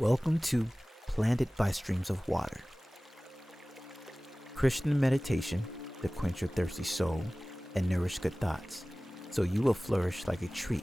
Welcome to Planted by Streams of Water. Christian meditation to quench your thirsty soul and nourish good thoughts, so you will flourish like a tree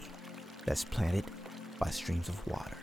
that's planted by streams of water.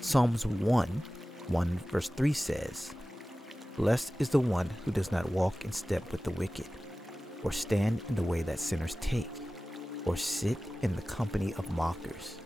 Psalms 1 1 verse 3 says, Blessed is the one who does not walk in step with the wicked, or stand in the way that sinners take, or sit in the company of mockers,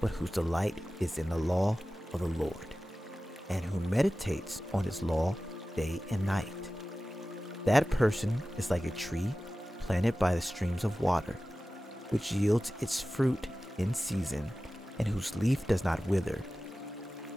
but whose delight is in the law of the Lord, and who meditates on his law day and night. That person is like a tree planted by the streams of water, which yields its fruit in season, and whose leaf does not wither.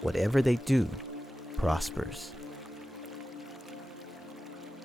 Whatever they do prospers.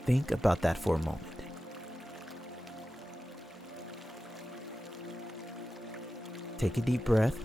Think about that for a moment. Take a deep breath,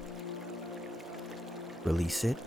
release it,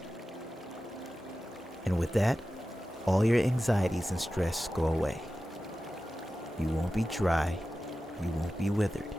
and with that, all your anxieties and stress go away. You won't be dry, you won't be withered,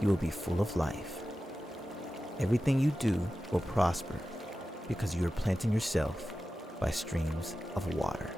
you will be full of life. Everything you do will prosper because you are planting yourself by streams of water.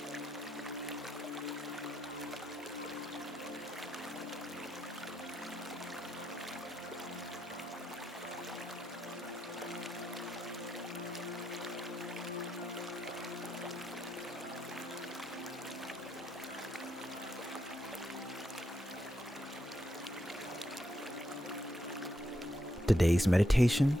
Today's meditation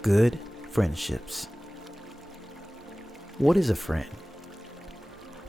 Good Friendships. What is a friend?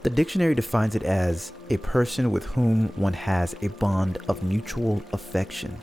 The dictionary defines it as a person with whom one has a bond of mutual affection,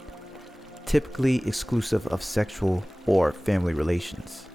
typically exclusive of sexual or family relations.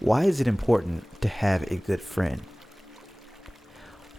Why is it important to have a good friend?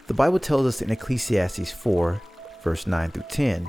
The Bible tells us in Ecclesiastes 4, verse 9 through 10,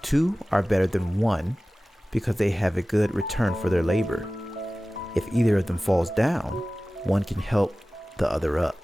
two are better than one because they have a good return for their labor. If either of them falls down, one can help the other up.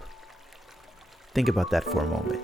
Think about that for a moment.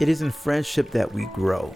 It is in friendship that we grow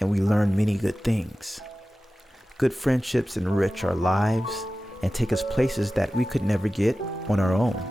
and we learn many good things. Good friendships enrich our lives and take us places that we could never get on our own.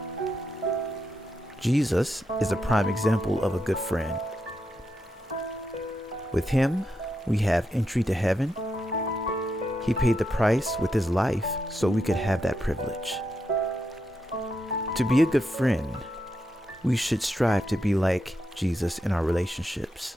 Jesus is a prime example of a good friend. With him, we have entry to heaven. He paid the price with his life so we could have that privilege. To be a good friend, we should strive to be like Jesus in our relationships.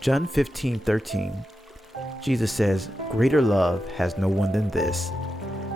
John 15 13, Jesus says, Greater love has no one than this,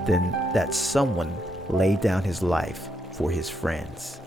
than that someone lay down his life for his friends.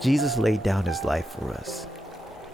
Jesus laid down his life for us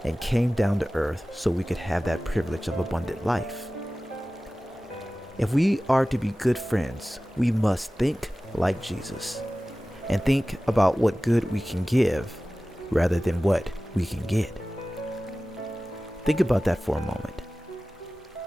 and came down to earth so we could have that privilege of abundant life. If we are to be good friends, we must think like Jesus and think about what good we can give rather than what we can get. Think about that for a moment.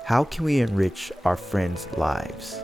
How can we enrich our friends' lives?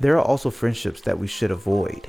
There are also friendships that we should avoid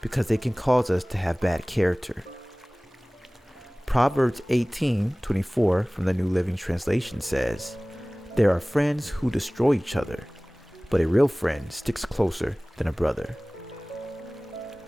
because they can cause us to have bad character. Proverbs 18:24 from the New Living Translation says, "There are friends who destroy each other, but a real friend sticks closer than a brother."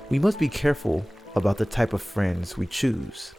We must be careful about the type of friends we choose,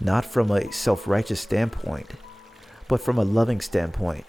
not from a self-righteous standpoint, but from a loving standpoint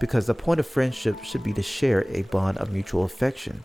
because the point of friendship should be to share a bond of mutual affection.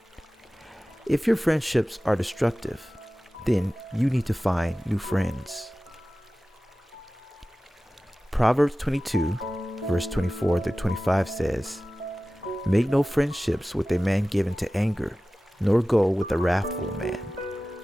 If your friendships are destructive, then you need to find new friends. Proverbs 22, verse 24 to 25 says, Make no friendships with a man given to anger, nor go with a wrathful man.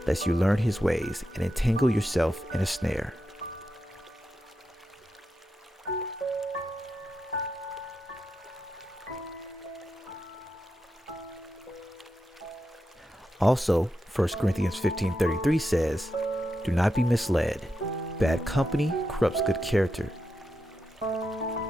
lest you learn his ways and entangle yourself in a snare. Also, 1 Corinthians 15:33 says, "Do not be misled. Bad company corrupts good character."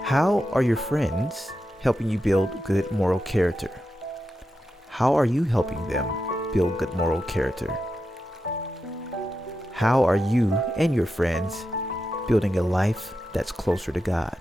How are your friends helping you build good moral character? How are you helping them build good moral character? How are you and your friends building a life that's closer to God?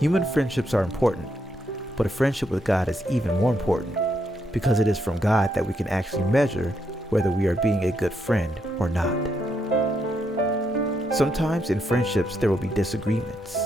Human friendships are important, but a friendship with God is even more important because it is from God that we can actually measure whether we are being a good friend or not. Sometimes in friendships there will be disagreements,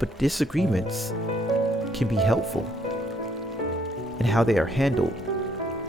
but disagreements can be helpful, and how they are handled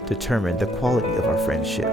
determine the quality of our friendship.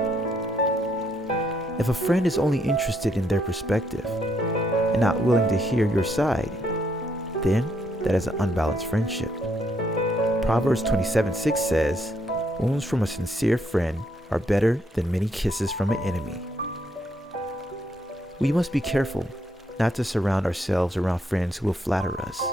If a friend is only interested in their perspective and not willing to hear your side, then that is an unbalanced friendship. Proverbs 27 6 says, Wounds from a sincere friend are better than many kisses from an enemy. We must be careful not to surround ourselves around friends who will flatter us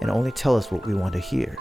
and only tell us what we want to hear,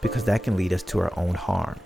because that can lead us to our own harm.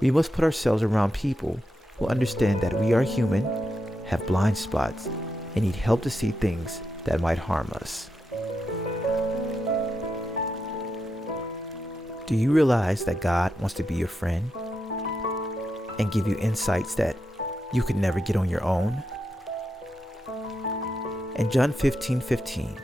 We must put ourselves around people who understand that we are human, have blind spots, and need help to see things that might harm us. Do you realize that God wants to be your friend and give you insights that you could never get on your own? In John 15 15,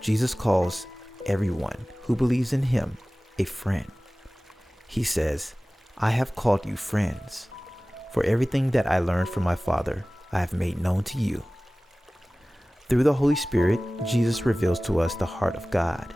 Jesus calls everyone who believes in him a friend. He says, I have called you friends, for everything that I learned from my Father I have made known to you. Through the Holy Spirit, Jesus reveals to us the heart of God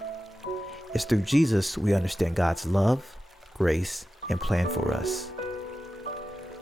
it's through Jesus we understand God's love, grace, and plan for us.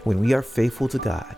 When we are faithful to God,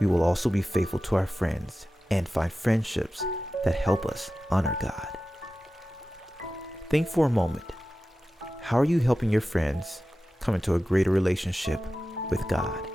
we will also be faithful to our friends and find friendships that help us honor God. Think for a moment. How are you helping your friends come into a greater relationship with God?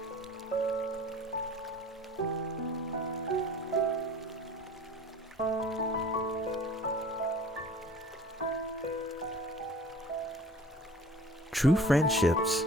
True friendships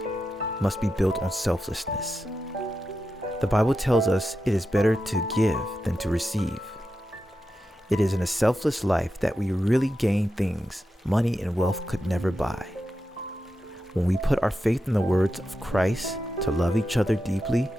must be built on selflessness. The Bible tells us it is better to give than to receive. It is in a selfless life that we really gain things money and wealth could never buy. When we put our faith in the words of Christ to love each other deeply,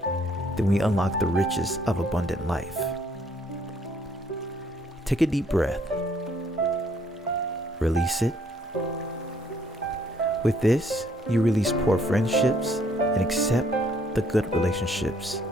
then we unlock the riches of abundant life. Take a deep breath, release it, with this, you release poor friendships and accept the good relationships.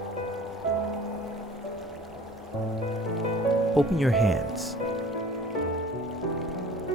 Open your hands.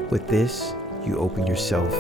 With this, you open yourself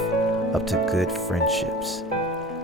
up to good friendships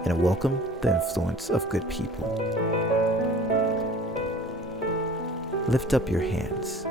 and welcome the influence of good people. Lift up your hands.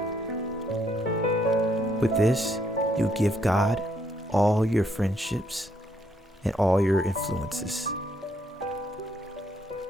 With this, you give God all your friendships and all your influences.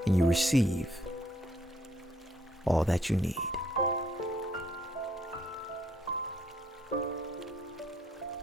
And you receive all that you need.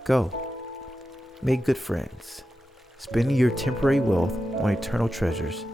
Go. Make good friends. Spend your temporary wealth on eternal treasures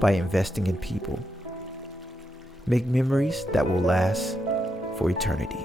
by investing in people. Make memories that will last for eternity.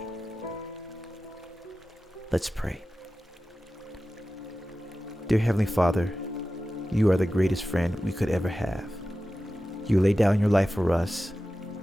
Let's pray. Dear Heavenly Father, you are the greatest friend we could ever have. You lay down your life for us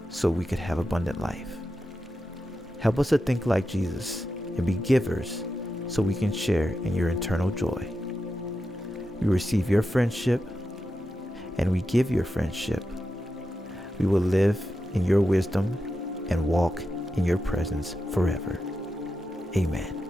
so we could have abundant life. Help us to think like Jesus and be givers so we can share in your eternal joy. We receive your friendship and we give your friendship. We will live in your wisdom and walk in your presence forever. Amen.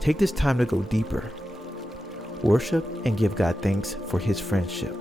Take this time to go deeper. Worship and give God thanks for His friendship.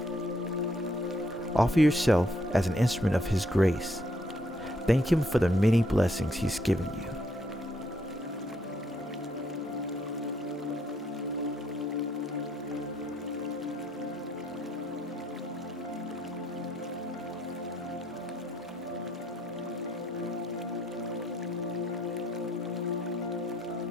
Offer yourself as an instrument of His grace Thank Him for the many blessings He's given you.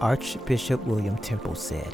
Archbishop William Temple said,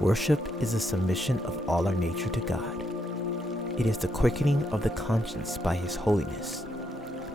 Worship is a submission of all our nature to God. It is the quickening of the conscience by His holiness,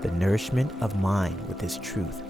the nourishment of mind with His truth,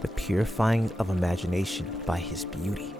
the purifying of imagination by His beauty,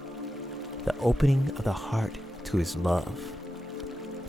the opening of the heart to His love,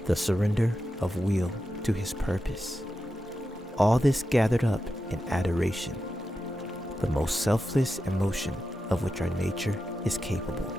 the surrender of will to His purpose. All this gathered up in adoration, the most selfless emotion of which our nature is capable.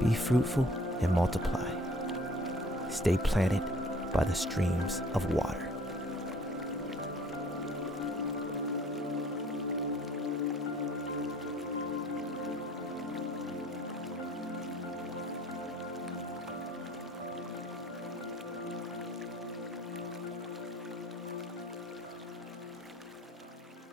Be fruitful and multiply. Stay planted by the streams of water.